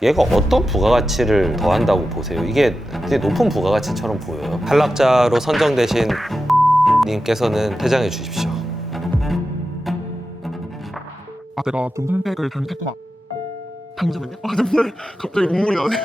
얘가 어떤 부가가치를 더한다고 보세요? 이게 되게 높은 부가가치처럼 보여요. 탈락자로 선정되신 님께서는 퇴장해 주십시오. 아 내가 좀 선택을 잘못했구나 잠시만요 아 눈물 갑자기 눈물이 나네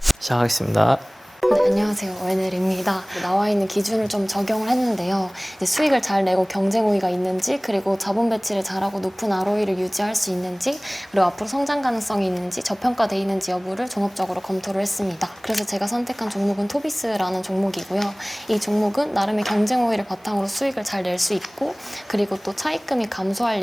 시작하겠습니다. 네, 안녕하세요. 월넬입니다. 나와 있는 기준을 좀 적용을 했는데요. 이제 수익을 잘 내고 경쟁 우위가 있는지, 그리고 자본 배치를 잘하고 높은 ROE를 유지할 수 있는지, 그리고 앞으로 성장 가능성이 있는지, 저평가돼 있는지 여부를 종합적으로 검토를 했습니다. 그래서 제가 선택한 종목은 토비스라는 종목이고요. 이 종목은 나름의 경쟁 우위를 바탕으로 수익을 잘 낼 수 있고, 그리고 또 차입금이 감소할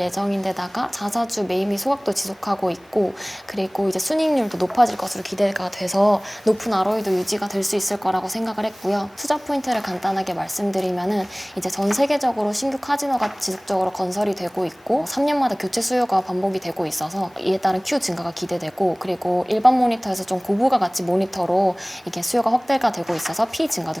예정인데다가 자사주 매입이 소각도 지속하고 있고, 그리고 이제 순이익률도 높아질 것으로 기대가 돼서 높은 ROE도 유지가 될 수 있을 거라고 생각을 했고요. 투자 포인트를 간단하게 말씀드리면은 이제 전 세계적으로 신규 카지노가 지속적으로 건설이 되고 있고 3년마다 교체 수요가 반복이 되고 있어서 이에 따른 큐 증가가 기대되고 그리고 일반 모니터에서 좀 고부가 가치 모니터로 이게 수요가 확대가 되고 있어서 P 증가도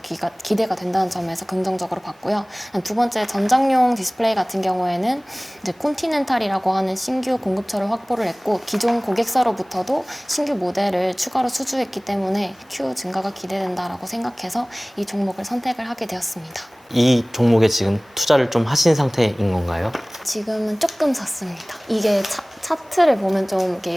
기가, 기대가 된다는 점에서 긍정적으로 봤고요. 두 번째 전장용 디스플레이 같은 경우에는 이제 콘티넨탈이라고 하는 신규 공급처를 확보를 했고 기존 고객사로부터도 신규 모델을 추가로 수주했기 때문에 Q 증가가 기대된다 라고 생각해서 이 종목을 선택을 하게 되었습니다. 이 종목에 지금 투자를 좀 하신 상태인 건가요? 지금은 조금 샀습니다. 이게 차, 차트를 보면 좀 이렇게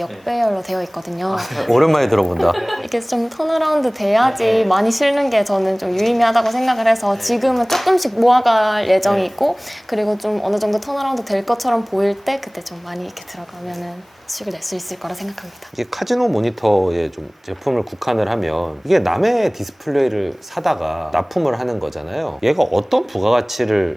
역배열로 되어 있거든요. 오랜만에 들어본다. 이게 좀 턴어라운드 돼야지 많이 실는 게 저는 좀 유의미하다고 생각을 해서 지금은 조금씩 모아갈 예정이고 그리고 좀 어느 정도 턴어라운드 될 것처럼 보일 때 그때 좀 많이 이렇게 들어가면은 수익을 낼 수 있을 거라 생각합니다. 이게 카지노 모니터에 좀 제품을 국한을 하면 이게 남의 디스플레이를 사다가 납품을 하는 거잖아요. 얘가 어떤 부가가치를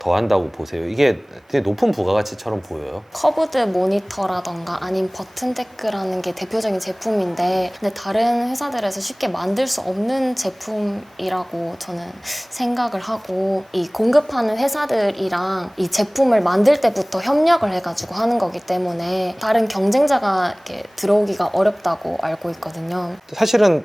더한다고 보세요? 이게 되게 높은 부가가치처럼 보여요. 커브드 모니터라던가 아닌 버튼 데크라는 게 대표적인 제품인데 근데 다른 회사들에서 쉽게 만들 수 없는 제품이라고 저는 생각을 하고 이 공급하는 회사들이랑 이 제품을 만들 때부터 협력을 해가지고 하는 거기 때문에 다른 경쟁자 가 이렇게 들어오기가 어렵다고 알고 있거든요. 사실은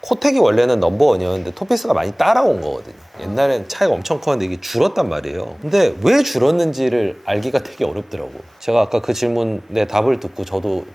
코텍이 원래는 넘버원이었는데 토피스가 많이 따라온 거거든요. 옛날엔 차이가 엄청 컸는데 이게 줄었단 말이에요. 근데 왜 줄었는지를 알기가 되게 어렵더라고. 제가 아까 그 질문에 답을 듣고 저도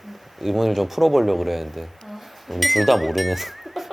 의문을 좀 풀어보려고 그랬는데 둘 다 모르는.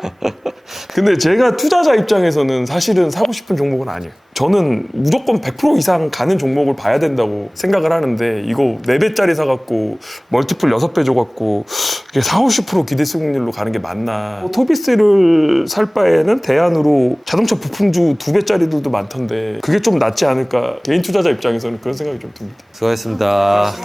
근데 제가 투자자 입장에서는 사실은 사고 싶은 종목은 아니에요 저는 무조건 100% 이상 가는 종목을 봐야 된다고 생각을 하는데 이거 4배짜리 사갖고 멀티플 6배 줘갖고 이게 4, 50% 기대 수익률로 가는 게 맞나 뭐 토비스를 살 바에는 대안으로 자동차 부품주 2배짜리들도 많던데 그게 좀 낫지 않을까 개인 투자자 입장에서는 그런 생각이 좀 듭니다 수고하셨습니다.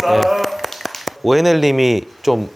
네. 오엔엘님이 좀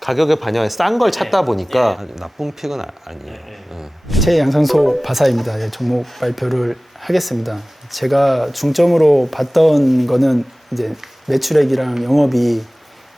가격에 반영해 싼 걸 찾다 보니까 나쁜 픽은 아, 아니에요. 응. 제 양산소 바사입니다. 예, 종목 발표를 하겠습니다. 제가 중점으로 봤던 거는 이제 매출액이랑 영업이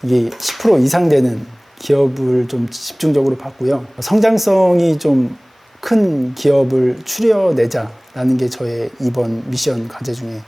이게 10% 이상 되는 기업을 좀 집중적으로 봤고요. 성장성이 좀 큰 기업을 추려내자라는 게 저의 이번 미션 과제 중에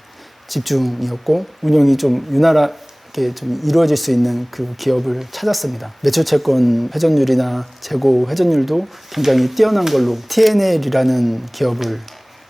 집중이었고 운영이 좀 유난하 게 좀 이루어질 수 있는 그 기업을 찾았습니다. 매출 채권 회전율이나 재고 회전율도 굉장히 뛰어난 걸로 TNL이라는 기업을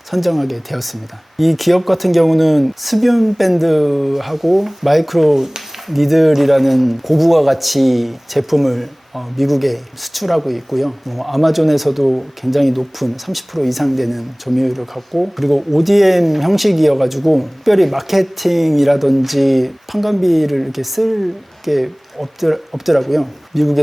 선정하게 되었습니다. 이 기업 같은 경우는 스뷴 밴드하고 마이크로 니들이라는 고부가 가치 제품을 어, 미국에 수출하고 있고요. 뭐 아마존에서도 굉장히 높은 30% 이상 되는 점유율을 갖고 그리고 ODM 형식이어가지고 특별히 마케팅이라든지 판관비를 이렇게 쓸 게 없더, 없더라고요. 미국에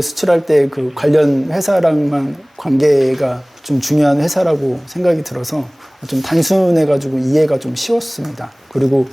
수출할 때 그 관련 회사랑만 관계가 좀 중요한 회사라고 생각이 들어서 좀 단순해가지고 이해가 좀 쉬웠습니다. 그리고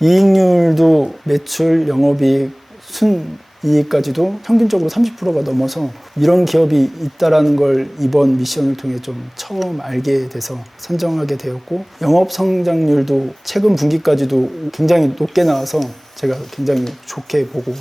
이익률도 매출, 영업이익, 순 이익까지도 평균적으로 30%가 넘어서 이런 기업이 있다라는 걸 이번 미션을 통해 좀 처음 알게 돼서 선정하게 되었고 영업 성장률도 최근 분기까지도 굉장히 높게 나와서 제가 굉장히 좋게 보고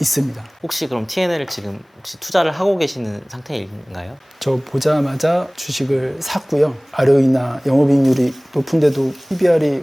있습니다. 혹시 그럼 TNL을 지금 혹시 투자를 하고 계시는 상태인가요? 저 보자마자 주식을 샀고요. ROE나 영업이익률이 높은데도 PBR이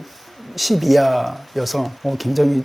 10 이하여서 어, 굉장히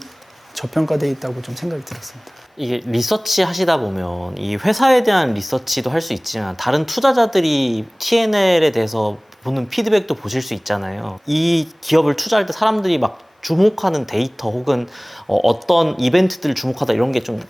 저평가돼 있다고 좀 생각이 들었습니다. 이게 리서치 하시다 보면 이 회사에 대한 리서치도 할 수 있지만 다른 투자자들이 TNL에 대해서 보는 피드백도 보실 수 있잖아요. 이 기업을 투자할 때 사람들이 막 주목하는 데이터 혹은 어, 떤 이벤트들을 주목하다 이런 게 좀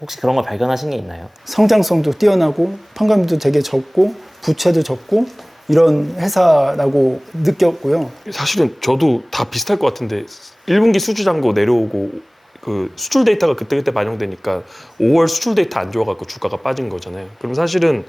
혹시 그런 걸 발견하신 게 있나요? 성장성도 뛰어나고 판관비도 되게 적고 부채도 적고 이런 회사라고 느꼈고요. 사실은 저도 다 비슷할 것 같은데 1분기 수주 잔고 내려오고 그 수출 데이터가 그때그때 반영되니까 5월 수출 데이터 안 좋아갖고 주가가 빠진 거잖아요. 그럼 사실은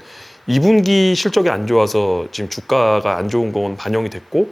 2분기 실적이 안 좋아서 지금 주가가 안 좋은 건 반영이 됐고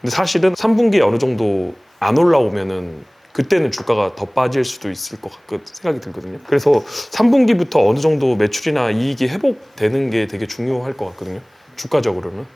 근데 사실은 3분기에 어느 정도 안 올라오면은 그때는 주가가 더 빠질 수도 있을 것 같고 생각이 들거든요. 그래서 3분기부터 어느 정도 매출이나 이익이 회복되는 게 되게 중요할 것 같거든요. 주가적으로는.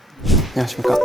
안녕하십니까.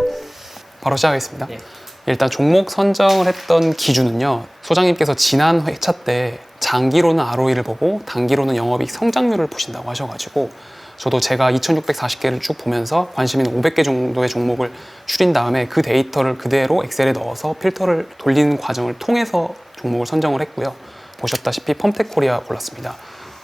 바로 시작하겠습니다. 예. 일단 종목 선정을 했던 기준은요. 소장님께서 지난 회차 때 장기로는 ROE를 보고 단기로는 영업이익 성장률을 보신다고 하셔가지고 저도 제가 2,640개를 쭉 보면서 관심 있는 500개 정도의 종목을 추린 다음에 그 데이터를 그대로 엑셀에 넣어서 필터를 돌리는 과정을 통해서 종목을 선정을 했고요. 보셨다시피 펌텍 코리아 골랐습니다.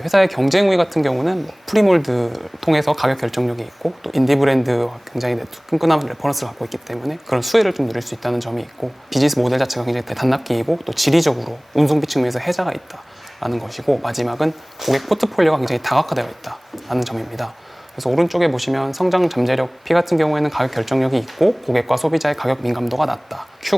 회사의 경쟁 우위 같은 경우는 뭐 프리몰드 통해서 가격 결정력이 있고 또 인디 브랜드와 굉장히 끈끈한 레퍼런스를 갖고 있기 때문에 그런 수혜를 좀 누릴 수 있다는 점이 있고 비즈니스 모델 자체가 굉장히 단납기이고 또 지리적으로 운송비 측면에서 혜자가 있다라는 것이고 마지막은 고객 포트폴리오가 굉장히 다각화되어 있다라는 점입니다. 그래서 오른쪽에 보시면 성장 잠재력 P 같은 경우에는 가격 결정력이 있고 고객과 소비자의 가격 민감도가 낮다. Q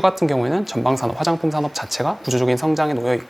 같은 경우에는 전방 산업, 화장품 산업 자체가 구조적인 성장에 놓여 있-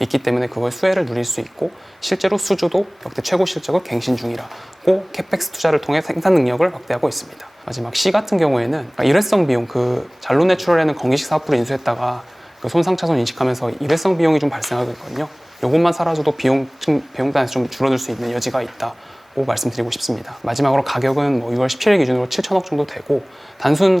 있기 때문에 그걸 수혜를 누릴 수 있고 실제로 수주도 역대 최고 실적을 갱신 중이라고 캐펙스 투자를 통해 생산 능력을 확대하고 있습니다. 마지막 C 같은 경우에는 일회성 비용 그 잘로 내추럴에는 건기식 사업부를 인수했다가 그 손상차손 인식하면서 일회성 비용이 좀 발생하거든요. 요것만 사라져도 비용 좀 비용 단에서 좀 줄어들 수 있는 여지가 있다. 고 말씀드리고 싶습니다. 마지막으로 가격은 뭐 6월 17일 기준으로 7천억 정도 되고 단순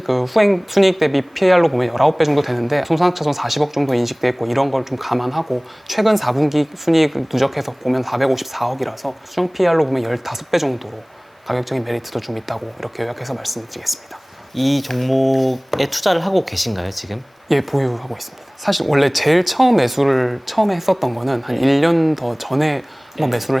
그 후행 순이익 대비 PAR로 보면 19배 정도 되는데 손상차손 40억 정도 인식돼 있고 이런 걸 좀 감안하고 최근 4분기 순이익을 누적해서 보면 454억이라서 수정 PAR로 보면 15배 정도로 가격적인 메리트도 좀 있다고 이렇게 요약해서 말씀드리겠습니다. 이 종목에 투자를 하고 계신가요 지금? 예, 보유하고 있습니다. 사실 원래 제일 처음 매수를 처음에 했었던 거는 한 1년 더 전에 한번 매수를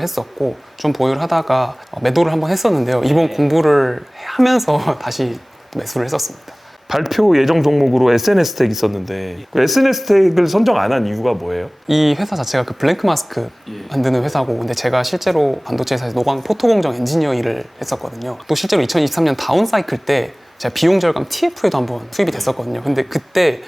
했었고 좀 보유를 하다가 어, 매도를 한번 했었는데요. 이번 공부를 하면서 다시 매수를 했었습니다. 발표 예정 종목으로 SNS 텍 있었는데 그 SNS 텍을 선정 안 한 이유가 뭐예요? 이 회사 자체가 그 블랭크 마스크 만드는 회사고 근데 제가 실제로 반도체 회사에서 노광 포토 공정 엔지니어 일을 했었거든요. 또 실제로 2023년 다운 사이클 때 제가 비용 절감 TF에도 한번 투입이 됐었거든요. 근데 그때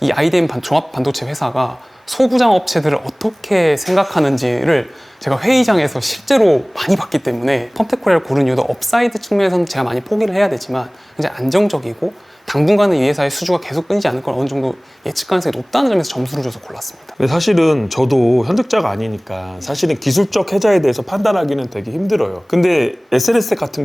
이 IDM 반- 종합 반도체 회사가 소부장 업체들을 어떻게 생각하는지를 제가 회의장에서 실제로 많이 봤기 때문에 펌텍코리아를 고른 이유도 업사이드 측면에서는 제가 많이 포기를 해야 되지만 굉장히 안정적이고 당분간은 이 회사의 수주가 계속 끊이지 않을 걸 어느 정도 예측 가능성이 높다는 점에서 점수를 줘서 골랐습니다. 사실은 저도 현직자가 아니니까 사실은 기술적 해자에 대해서 판단하기는 되게 힘들어요. 근데 SNS 텍 같은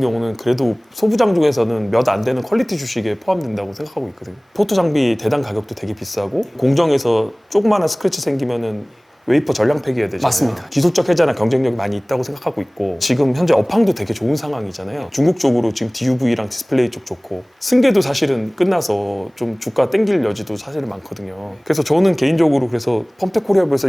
경우는 그래도 소부장 중에서는 몇 안 되는 퀄리티 주식에 포함된다고 생각하고 있거든요. 포토 장비 대당 가격도 되게 비싸고 공정에서 조그마한 스크래치 생기면은 웨이퍼 전량 폐기해야 되잖아요. 맞습니다. 기술적 해자나 경쟁력이 많이 있다고 생각하고 있고 지금 현재 업황도 되게 좋은 상황이잖아요. 중국 쪽으로 지금 DUV랑 디스플레이 쪽 좋고 승계도 사실은 끝나서 좀 주가 땡길 여지도 사실은 많거든요. 그래서 저는 개인적으로 그래서 펌텍 코리아에서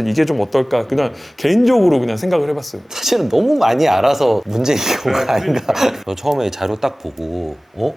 이게 좀 어떨까 그냥 개인적으로 그냥 생각을 해봤어요. 사실은 너무 많이 알아서 문제인 경우가 아닌가. 저 처음에 자료 딱 보고 어?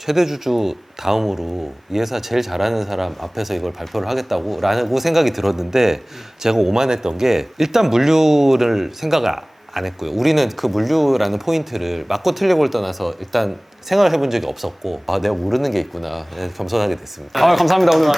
최대 주주 다음으로 이 회사 제일 잘하는 사람 앞에서 이걸 발표를 하겠다고 라고 생각이 들었는데 제가 오만했던 게 일단 물류를 생각을 안 했고요. 우리는 그 물류라는 포인트를 맞고 틀리고를 떠나서 일단 생각을 해본 적이 없었고 아 내가 모르는 게 있구나 네, 겸손하게 됐습니다. 아, 감사합니다. 오늘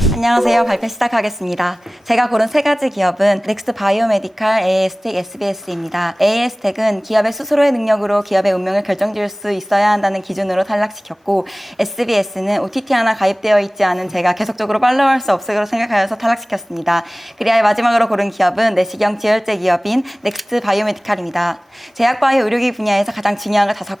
안녕하세요. 발표 시작하겠습니다. 제가 고른 세 가지 기업은 넥스트 바이오메디칼, AS텍, SBS입니다. AS텍은 기업의 스스로의 능력으로 기업의 운명을 결정지을 수 있어야 한다는 기준으로 탈락시켰고 SBS는 OTT 하나 가입되어 있지 않은 제가 계속적으로 팔로우할 수 없으로 생각하여서 탈락시켰습니다. 그리하여 마지막으로 고른 기업은 내시경 지혈제 기업인 넥스트 바이오메디칼입니다. 제약바이오 의료기 분야에서 가장 중요한 것 다섯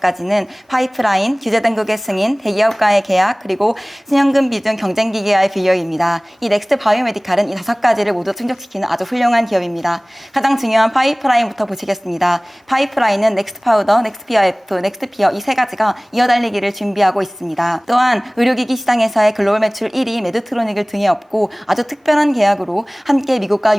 가지는 파이 프라인, 규제 등급의 승인, 대기업과의 계약, 그리고 신현금 비중 경쟁 기계와의 비교입니다. 이 넥스트 바이오메디칼은 이 다섯 가지를 모두 충족시키는 아주 훌륭한 기업입니다. 가장 중요한 파이프라인부터 보시겠습니다. 파이프라인은 넥스트 파우더, 넥스트 피어 F, 넥스트 피어 이 세 가지가 이어달리기를 준비하고 있습니다. 또한 의료기기 시장에서의 글로벌 매출 1위 메드트로닉을 등에 업고 아주 특별한 계약으로 함께 미국과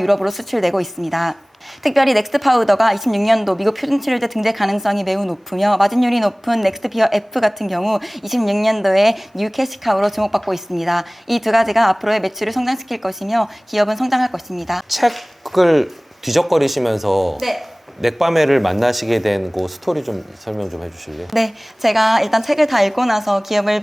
유럽으로 수출되고 있습니다. 특별히 넥스트 파우더가 26년도 미국 표준치료제 등재 가능성이 매우 높으며 마진율이 높은 넥스트 비어 F 같은 경우 26년도에 뉴 캐시카우로 주목받고 있습니다. 이 두 가지가 앞으로의 매출을 성장시킬 것이며 기업은 성장할 것입니다. 책을 뒤적거리시면서 네. 넥바메를 만나시게 된 그 스토리 좀 설명 좀 해주실래요? 네, 제가 일단 책을 다 읽고 나서 기업을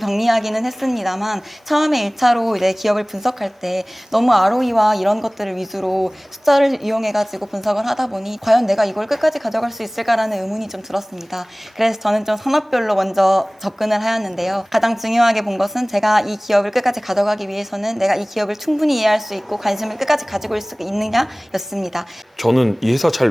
정리하기는 했습니다만 처음에 1차로 이제 기업을 분석할 때 너무 ROE와 이런 것들을 위주로 숫자를 이용해가지고 분석을 하다 보니 과연 내가 이걸 끝까지 가져갈 수 있을까라는 의문이 좀 들었습니다. 그래서 저는 좀 산업별로 먼저 접근을 하였는데요. 가장 중요하게 본 것은 제가 이 기업을 끝까지 가져가기 위해서는 내가 이 기업을 충분히 이해할 수 있고 관심을 끝까지 가지고 있을 수 있느냐였습니다. 저는 이 회사 잘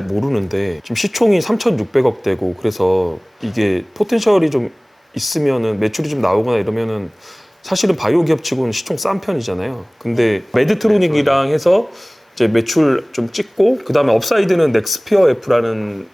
모르는데 지금 시총이 3,600억 대고 그래서 이게 포텐셜이 좀 있으면은 매출이 좀 나오거나 이러면은 사실은 바이오 기업 치고는 시총 싼 편이잖아요. 근데 메드트로닉이랑 해서 이제 매출 좀 찍고 그다음에 업사이드는 넥스피어 F라는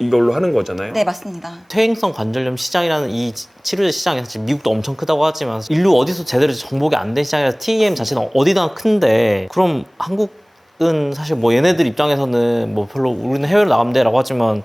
이걸로 하는 거잖아요. 네, 맞습니다. 퇴행성 관절염 시장이라는 이 치- 치료제 시장에서 지금 미국도 엄청 크다고 하지만 인류 어디서 제대로 정복이 안 된 시장이라서 TEM 자체는 어디나 큰데 그럼 한국 은 사실 뭐 얘네들 입장에서는 뭐 별로 우리는 해외로 나가면 돼라고 하지만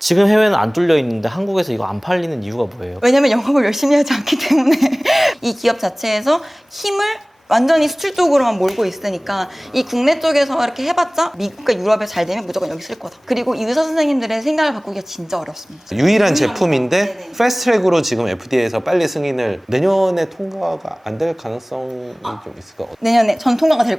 지금 해외는 안 뚫려 있는데 한국에서 이거 안 팔리는 이유가 뭐예요? 왜냐면 영업을 열심히 하지 않기 때문에 이 기업 자체에서 힘을 완전히 수출 쪽으로만 몰고 있으니까 이 국내 쪽에서 이렇게 해봤자 미국과 유럽에 잘 되면 무조건 여기 쓸 거다. 그리고 이 의사 선생님들의 생각을 바꾸기가 진짜 어렵습니다. 유일한 제품인데 네네. 패스트트랙으로 지금 FDA에서 빨리 승인을 내년에 통과가 안 될 가능성이 좀 있을까? 내년에 전 통과가 될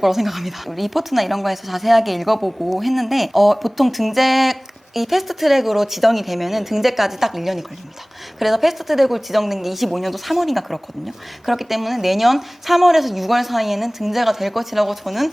거라고 생각합니다. 리포트나 이런 거에서 자세하게 읽어보고 했는데 어, 보통 등재 이 패스트 트랙으로 지정이 되면은 등재까지 딱 1년이 걸립니다. 그래서 패스트 트랙으로 지정된 게 25년도 3월인가 그렇거든요. 그렇기 때문에 내년 3월에서 6월 사이에는 등재가 될 것이라고 저는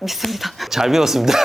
믿습니다. 잘 배웠습니다.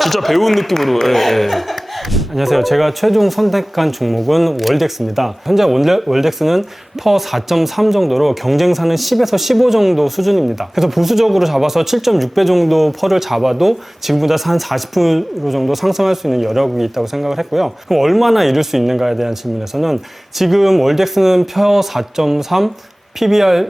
진짜 배운 느낌으로. 예, 예. 안녕하세요. 제가 최종 선택한 종목은 월덱스입니다. 현재 월덱스는 퍼 4.3 정도로 경쟁사는 10에서 15 정도 수준입니다. 그래서 보수적으로 잡아서 7.6배 정도 퍼를 잡아도 지금보다 한 40% 정도 상승할 수 있는 여력이 있다고 생각을 했고요. 그럼 얼마나 이룰 수 있는가에 대한 질문에서는 지금 월덱스는 퍼 4.3 PBR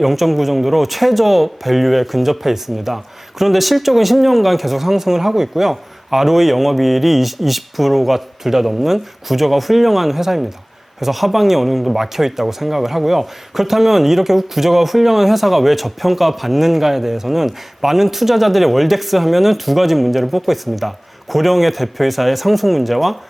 0.9 정도로 최저 밸류에 근접해 있습니다. 그런데 실적은 10년간 계속 상승을 하고 있고요. ROE 영업이익이 20%가 둘 다 넘는 구조가 훌륭한 회사입니다. 그래서 하방이 어느 정도 막혀 있다고 생각을 하고요. 그렇다면 이렇게 구조가 훌륭한 회사가 왜 저평가 받는가에 대해서는 많은 투자자들이 월덱스 하면은 두 가지 문제를 뽑고 있습니다. 고령의 대표이사의 상속 문제와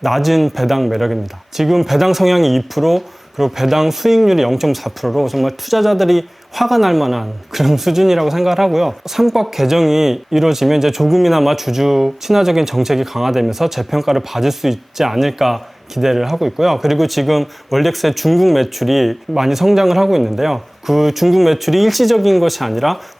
낮은 배당 매력입니다. 지금 배당 성향이 2%, 그리고 배당 수익률이 0.4%로 정말 투자자들이 화가 날 만한 그런 수준이라고 생각을 하고요. 상법 개정이 이루어지면 이제 조금이나마 주주 친화적인 정책이 강화되면서 재평가를 받을 수 있지 않을까 기대를 하고 있고요. 그리고 지금 월덱스의 중국 매출이 많이 성장을 하고 있는데요. 그 중국 매출이 일시적인 것이 아니라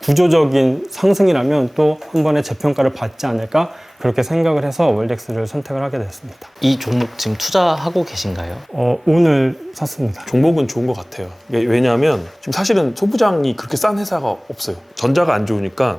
구조적인 상승이라면 또 한 번의 재평가를 받지 않을까 그렇게 생각을 해서 월덱스를 선택을 하게 됐습니다. 이 종목 지금 투자하고 계신가요? 어, 오늘 샀습니다. 종목은 좋은 것 같아요. 이게 왜냐하면 지금 사실은 소부장이 그렇게 싼 회사가 없어요. 전자가 안 좋으니까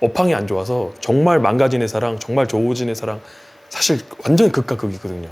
업황이 안 좋아서 정말 망가진 회사랑 정말 좋아진 회사랑 사실 완전 극과 극이거든요.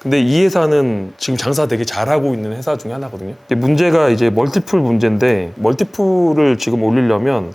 근데 이 회사는 지금 장사 되게 잘하고 있는 회사 중에 하나거든요. 이제 문제가 이제 멀티플 문제인데 멀티플을 지금 올리려면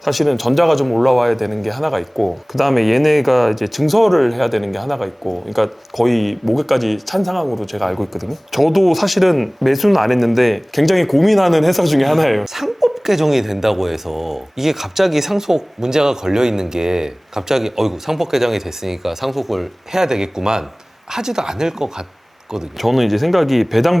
사실은 전자가 좀 올라와야 되는 게 하나가 있고 그 다음에 얘네가 이제 증설을 해야 되는 게 하나가 있고 그러니까 거의 목에까지 찬 상황으로 제가 알고 있거든요. 저도 사실은 매수는 안 했는데 굉장히 고민하는 회사 중에 하나예요. 상법 개정이 된다고 해서 이게 갑자기 상속 문제가 걸려 있는 게 갑자기 어이구 상법 개정이 됐으니까 상속을 해야 되겠구만 하지도 않을 것 같거든요. 저는 이제 생각이 배당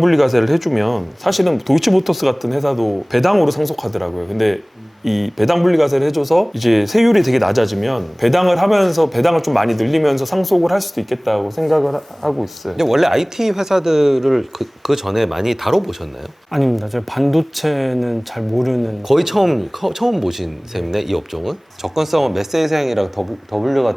분리과세를 해주면 사실은 도이치모터스 같은 회사도 배당으로 상속하더라고요. 근데 이 배당 분리과세를 해줘서 이제 세율이 되게 낮아지면 배당을 하면서 배당을 좀 많이 늘리면서 상속을 할 수도 있겠다고 생각을 하- 하고 있어요. 근데 원래 IT 회사들을 그, 그 전에 많이 다뤄보셨나요? 아닙니다. 저 반도체는 잘 모르는 거의 처음 커- 처음 보신 셈이네 이 업종은 접근성은 메세이생이랑 W가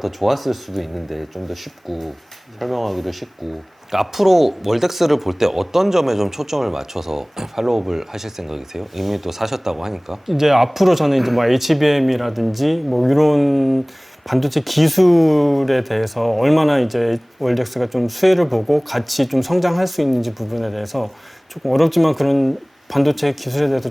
더 좋았을 수도 있는데 좀 더 쉽고 설명하기도 쉽고 그러니까 앞으로 월덱스를 볼 때 어떤 점에 좀 초점을 맞춰서 팔로우업을 하실 생각이세요? 이미 또 사셨다고 하니까 이제 앞으로 저는 이제 뭐 HBM이라든지 뭐 이런 반도체 기술에 대해서 얼마나 이제 월덱스가 좀 수혜를 보고 같이 좀 성장할 수 있는지 부분에 대해서 조금 어렵지만 그런 반도체 기술에 대해서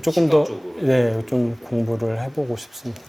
조금 더 네, 좀 공부를 해보고 싶습니다.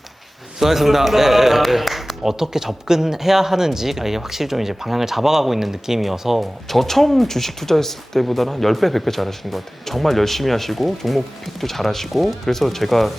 수고하셨습니다. 네, 네, 네. 어떻게 접근해야 하는지 이게 확실히 좀 이제 방향을 잡아가고 있는 느낌이어서 저 처음 주식 투자했을 때보다는 한 10배, 100배 잘하시는 것 같아요. 정말 열심히 하시고 종목 픽도 잘하시고 그래서 제가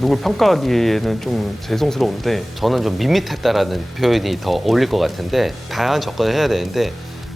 누굴 평가하기에는 좀 죄송스러운데 저는 좀 밋밋했다라는 표현이 더 어울릴 것 같은데 다양한 접근을 해야 되는데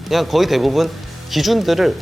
그냥 거의 대부분 기준들을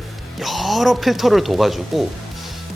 여러 필터를 둬가지고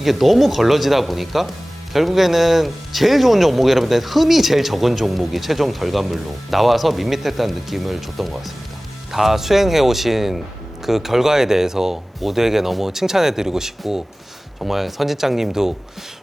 이게 너무 걸러지다 보니까 결국에는 제일 좋은 종목이 여러분들 흠이 제일 적은 종목이 최종 결과물로 나와서 밋밋했다는 느낌을 줬던 것 같습니다. 다 수행해 오신 그 결과에 대해서 모두에게 너무 칭찬해 드리고 싶고 정말 선진장님도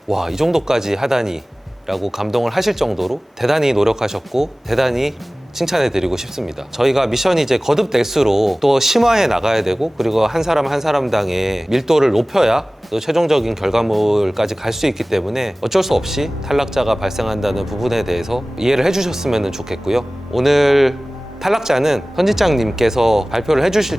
와 이 정도까지 하다니 라고 감동을 하실 정도로 대단히 노력하셨고 대단히 칭찬해 드리고 싶습니다. 저희가 미션이 이제 거듭될수록 또 심화해 나가야 되고 그리고 한 사람 한 사람당의 밀도를 높여야 또 최종적인 결과물까지 갈 수 있기 때문에 어쩔 수 없이 탈락자가 발생한다는 부분에 대해서 이해를 해주셨으면 좋겠고요. 오늘 탈락자는 선지장님께서 발표를 해주실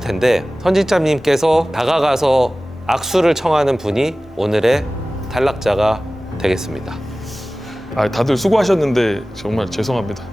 텐데 선지장님께서 다가가서 악수를 청하는 분이 오늘의 탈락자가 되겠습니다. 아, 다들 수고하셨는데 정말 죄송합니다.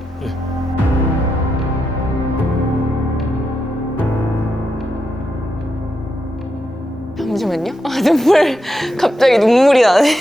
잠시만요. 아, 눈물 갑자기 눈물이 나네.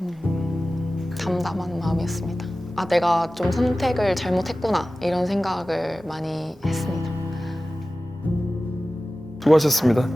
음, 담담한 마음이었습니다. 아, 내가 좀 선택을 잘못했구나 이런 생각을 많이 했습니다. 수고하셨습니다.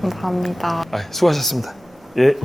감사합니다. 아, 수고하셨습니다. 예.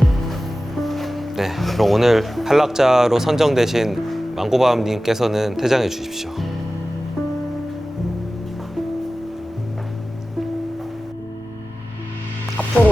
네, 그럼 오늘 탈락자로 선정되신 망고밤님께서는 퇴장해 주십시오.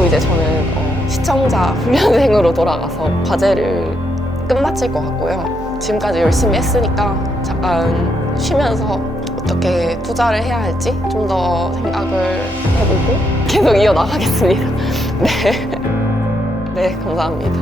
이제 저는 어, 시청자 훈련생으로 돌아가서 과제를 끝마칠 것 같고요. 지금까지 열심히 했으니까 잠깐 쉬면서 어떻게 투자를 해야 할지 좀 더 생각을 해보고 계속 이어나가겠습니다. 네. 네, 감사합니다.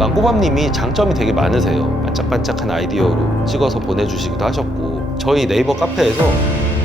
망고밤님이 장점이 되게 많으세요. 반짝반짝한 아이디어로 찍어서 보내주시기도 하셨고 저희 네이버 카페에서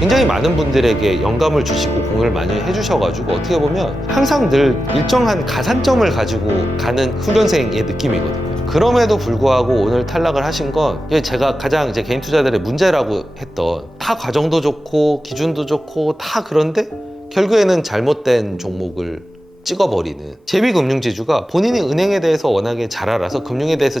굉장히 많은 분들에게 영감을 주시고 공유를 많이 해주셔가지고 어떻게 보면 항상 늘 일정한 가산점을 가지고 가는 훈련생의 느낌이거든요. 그럼에도 불구하고 오늘 탈락을 하신 건 제가 가장 이제 개인 투자들의 문제라고 했던 다 과정도 좋고 기준도 좋고 다 그런데 결국에는 잘못된 종목을 찍어버리는 제비금융지주가 본인이 은행에 대해서 워낙에 잘 알아서 금융에 대해서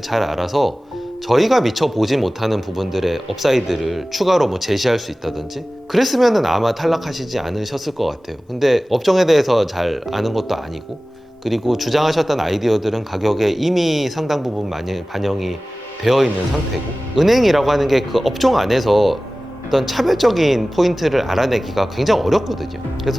잘 알아서 저희가 미처 보지 못하는 부분들의 업사이드를 추가로 뭐 제시할 수 있다든지 그랬으면 아마 탈락하시지 않으셨을 것 같아요 근데 업종에 대해서 잘 아는 것도 아니고 그리고 주장하셨던 아이디어들은 가격에 이미 상당 부분 반영이 되어 있는 상태고 은행이라고 하는 게 그 업종 안에서 어떤 차별적인 포인트를 알아내기가 굉장히 어렵거든요. 그래서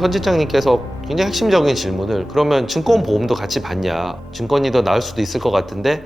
선지장님께서 굉장히 핵심적인 질문을 그러면 증권 보험도 같이 받냐? 증권이 더 나을 수도 있을 것 같은데?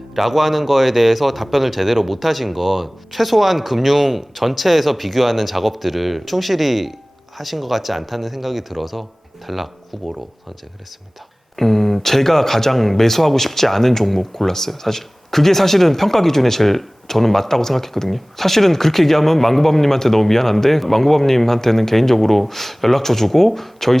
라고 하는 거에 대해서 답변을 제대로 못 하신 건 최소한 금융 전체에서 비교하는 작업들을 충실히 하신 것 같지 않다는 생각이 들어서 탈락 후보로 선정을 했습니다. 음, 제가 가장 매수하고 싶지 않은 종목 골랐어요, 사실. 그게 사실은 평가 기준에 제일 저는 맞다고 생각했거든요. 사실은 그렇게 얘기하면 망고밥님한테 너무 미안한데 망고밥님한테는 개인적으로 연락처 주고 저희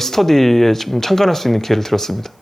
스터디에 좀 참관할 수 있는 기회를 드렸습니다.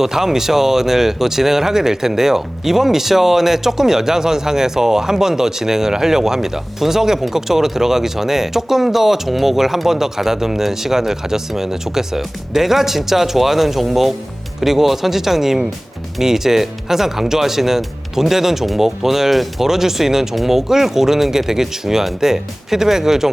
또 다음 미션을 또 진행을 하게 될 텐데요. 이번 미션에 조금 연장선상에서 한 번 더 진행을 하려고 합니다. 분석에 본격적으로 들어가기 전에 조금 더 종목을 한 번 더 가다듬는 시간을 가졌으면 좋겠어요. 내가 진짜 좋아하는 종목 그리고 선지장님이 이제 항상 강조하시는 돈 되는 종목, 돈을 벌어줄 수 있는 종목을 고르는 게 되게 중요한데 피드백을 좀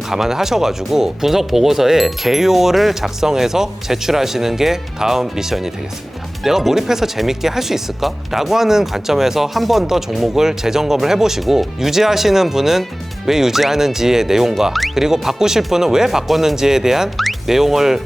감안하셔가지고 분석 보고서에 개요를 작성해서 제출하시는 게 다음 미션이 되겠습니다. 내가 몰입해서 재밌게 할 수 있을까? 라고 하는 관점에서 한 번 더 종목을 재점검을 해보시고 유지하시는 분은 왜 유지하는지의 내용과 그리고 바꾸실 분은 왜 바꿨는지에 대한 내용을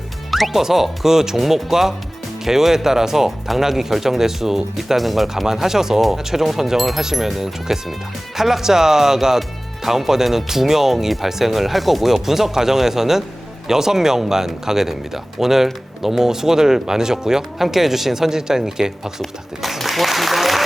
섞어서 그 종목과 개요에 따라서 당락이 결정될 수 있다는 걸 감안하셔서 최종 선정을 하시면 좋겠습니다. 탈락자가 다음번에는 두 명이 발생을 할 거고요. 분석 과정에서는 여섯 명만 가게 됩니다. 오늘 너무 수고들 많으셨고요. 함께 해주신 선진장님께 박수 부탁드립니다. 고맙습니다.